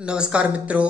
नमस्कार मित्रों,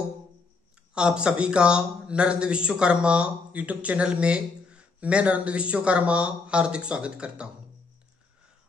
आप सभी का नरेंद्र विश्वकर्मा यूट्यूब चैनल में मैं नरेंद्र विश्वकर्मा हार्दिक स्वागत करता हूँ।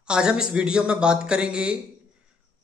आज हम इस वीडियो में बात करेंगे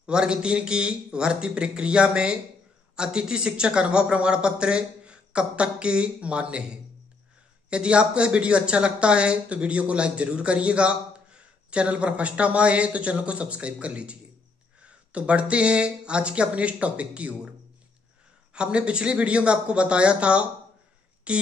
वर्ग तीन की भर्ती प्रक्रिया में अतिथि शिक्षक अनुभव प्रमाण पत्र कब तक के मान्य है। यदि आपको यह वीडियो अच्छा लगता है तो वीडियो को लाइक ज़रूर करिएगा। चैनल पर फ़र्स्ट टाइम आए हैं तो चैनल को सब्सक्राइब कर लीजिए। तो बढ़ते हैं आज के अपने इस टॉपिक की ओर। हमने पिछली वीडियो में आपको बताया था कि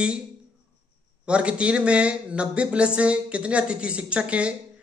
वर्ग तीन में 90 प्लस से कितने अतिथि शिक्षक हैं,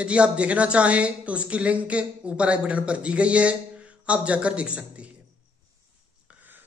यदि आप देखना चाहें तो उसकी लिंक ऊपर आई बटन पर दी गई है, आप जाकर देख सकते हैं।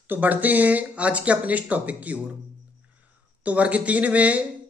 तो बढ़ते हैं आज के अपने इस टॉपिक की ओर। तो वर्ग तीन में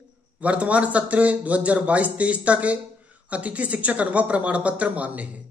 वर्तमान सत्र 2022-23 तक अतिथि शिक्षक अनुभव प्रमाण पत्र मान्य है।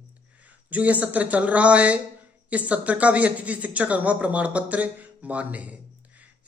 जो ये सत्र चल रहा है इस सत्र का भी अतिथि शिक्षक अनुभव प्रमाण पत्र मान्य है।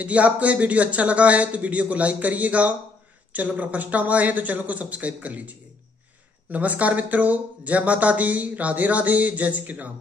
यदि आपको यह वीडियो अच्छा लगा है तो वीडियो को लाइक करिएगा। चैनल पर फ़र्स्ट टाइम आए हैं तो चैनल को सब्सक्राइब कर लीजिए। नमस्कार मित्रों, जय माता दी, राधे राधे, जय श्री राम।